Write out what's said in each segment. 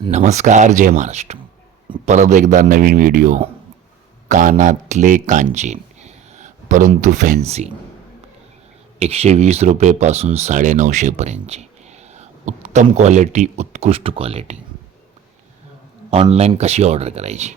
नमस्कार जय महाराष्ट्र. परत एकदा नवीन व्हिडिओ. कानातले कांचीन परंतु फॅन्सी एकशे वीस रुपयेपासून साडेनऊशेपर्यंतची उत्तम क्वालिटी उत्कृष्ट क्वालिटी ऑनलाईन कशी ऑर्डर करायची?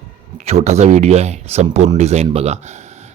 छोटासा व्हिडिओ आहे संपूर्ण डिझाईन बघा.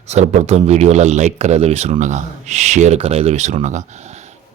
सर्वप्रथम व्हिडिओला लाईक करायचं विसरू नका शेअर करायचं विसरू नका.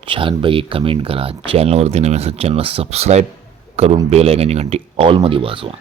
छानपैकी कमेंट करा. चॅनलवरती नवीन असेल चॅनलला सबस्क्राईब करून बेल आयकनची घंटी. ऑलमध्ये वाजवा.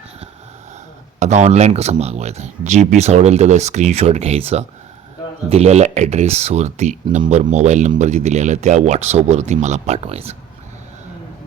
आता ऑनलाईन कसं मागवायचं? जी पीस आवडेल त्याचा स्क्रीनशॉट घ्यायचा. दिलेल्या ॲड्रेसवरती नंबर मोबाईल नंबर जे दिलेला आहे त्या व्हॉट्सअपवरती मला पाठवायचं.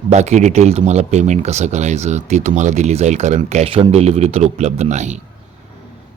बाकी डिटेल तुम्हाला पेमेंट कसं करायचं ती तुम्हाला दिली जाईल कारण कॅश ऑन डिलिव्हरी तर उपलब्ध नाही.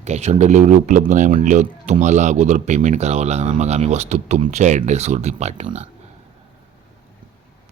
कॅश ऑन डिलिव्हरी उपलब्ध नाही म्हटल्यावर तुम्हाला अगोदर पेमेंट करावं लागणार. मग आम्ही वस्तू तुमच्या ॲड्रेसवरती पाठवणार.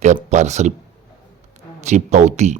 त्या पार्सल ची पावती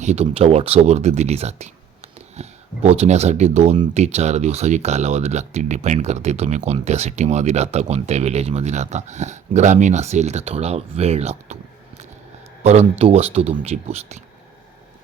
ही तुमच्या व्हॉट्सअपवरती दिली जाते. पोचण्यासाठी दोन ते चार दिवसाची कालावधी लागते. डिपेंड करते तुम्ही कोणत्या सिटीमध्ये राहता कोणत्या विलेजमध्ये राहता. ग्रामीण असेल तर थोडा वेळ लागतो. परंतु वस्तू तुमची पुसती.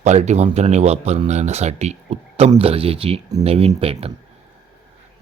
पार्टी फंक्शनने वापरण्यासाठी उत्तम दर्जाची नवीन पॅटर्न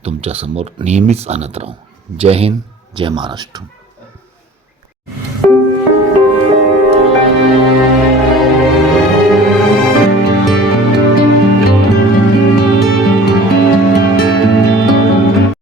तुमच्यासमोर नेहमीच आणत राहू. जय हिंद जय महाराष्ट्र.